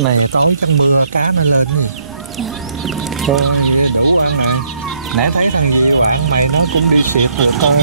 này có trong mưa cá nó lên nè thôi đủ ăn này. Nãy thấy thằng nhiều bạn mày nó cũng đi xịt rồi con.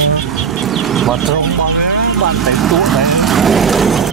Mà trông bó bạn phải tuốt đấy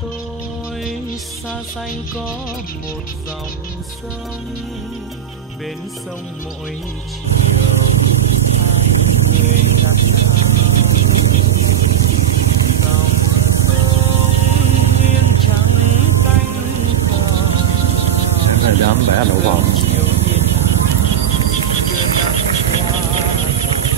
tôi xa xanh có một dòng sông, bên sông mỗi chiều hai người gặp nhau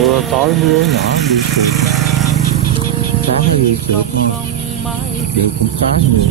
mưa tối, mưa nhỏ, đi sụt sáng nó đi sụt mà đều cũng cá nhiều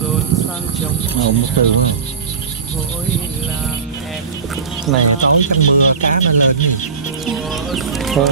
rộn sang từ không này, tối trong mưa cá nó lên nè thôi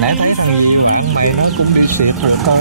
nãy thấy thằng nhiều bạn mày nó cũng đi xịt rồi, con.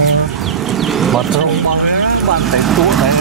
Mà trông bó bạn phải tuốt đấy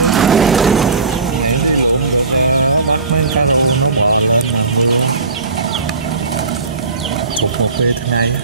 phê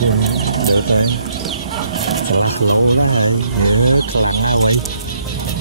thế này đợi tay còn cửa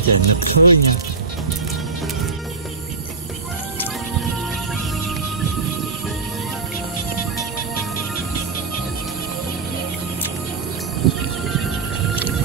trời nhập khối nha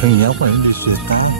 thằng nhóc này đi sửa cao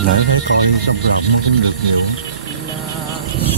lỡ thấy con trong rộng cũng được nhiều.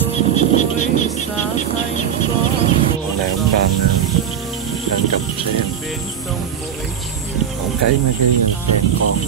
Tôi xa xanh con này cũng đang đang trồng sen bên sông mấy cái sen con.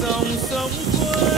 Dòng sông nghiêng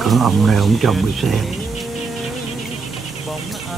Còn ông này ông trồng bị sen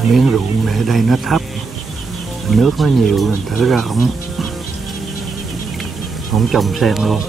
Miếng ruộng này ở đây nó thấp. Nước nó nhiều nên thở ra ông Ông trồng sen luôn.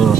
Mưa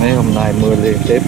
mấy hôm nay mưa liên tiếp.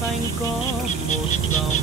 Xanh có một dòng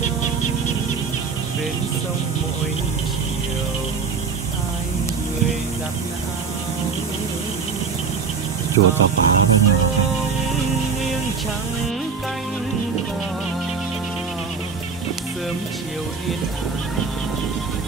sông, bên sông mỗi chiều. Chùa Tà Phạ đây nè sớm chiều yên ả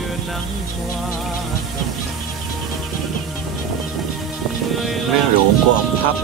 đưa nắng qua dòng miếng ruộng của ông thấp.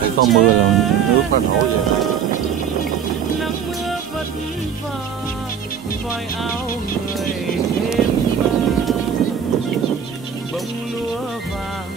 Phải có mưa là nước nó đổ về nắng mưa vất vả vai áo người lúa vàng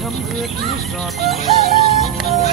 thấm ướt giọt mồ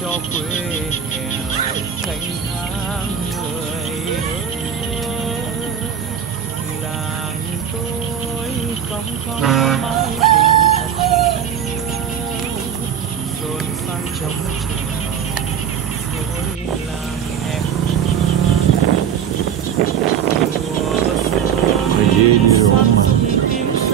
cho quê nghèo thành thang người làng tôi không có mái đình dồn sang trống trèo rồi làng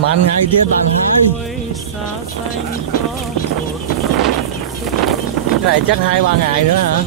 màn ngay tiết bạn hai Cái này chắc hai ba ngày nữa hả?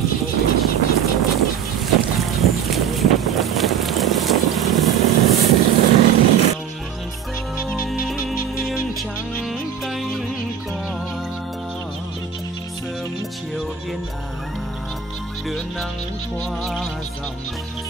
chiều yên ả, đưa nắng qua dòng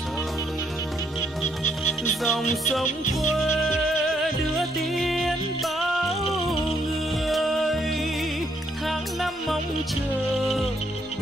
sông dòng sông quê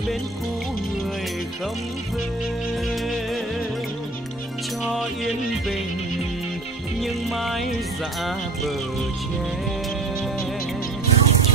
bên cũ người không về. Cho yên bình, nhưng mãi dạ bờ tre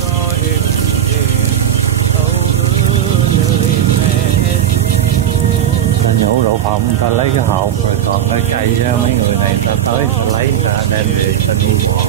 cho em đêm âu ơ lời mẹ ta nhổ đậu phộng ta lấy cái hộp, rồi còn cái cây mấy người này ta tới, ta lấy, ta đem về, ta nuôi bò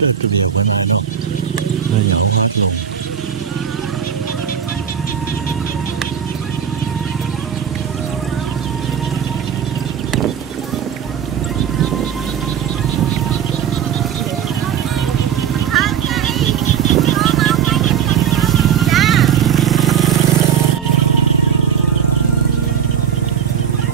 mấy bạn tới tôi nhiều bữa nay lắm nó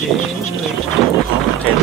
để người không cây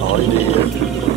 khỏi đi.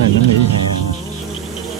này nó nghỉ hè.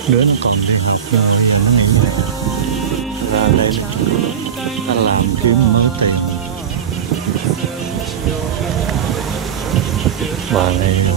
Đứa nó còn đi học rồi giờ nó nghỉ hè. Ra đây ta làm kiếm mới tiền. Bà này ờ,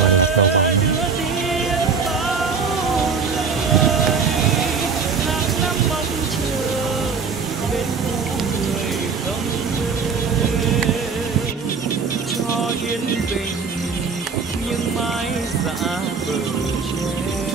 bà đọc bà dã bờ tre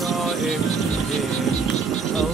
cho em về âu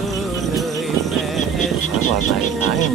ơ nơi mẹ Sao quả này thái em?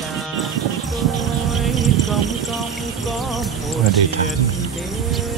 Là tôi công công có một chuyện đêm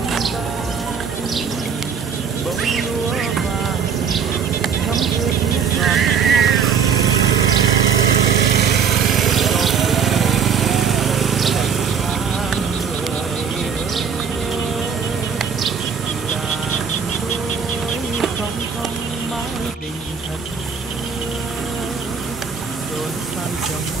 张。